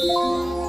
Música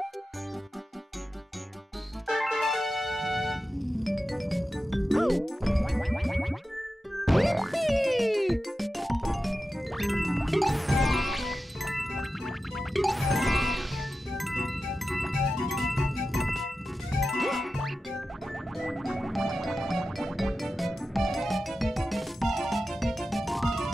Hey! Oh!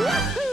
Woohoo!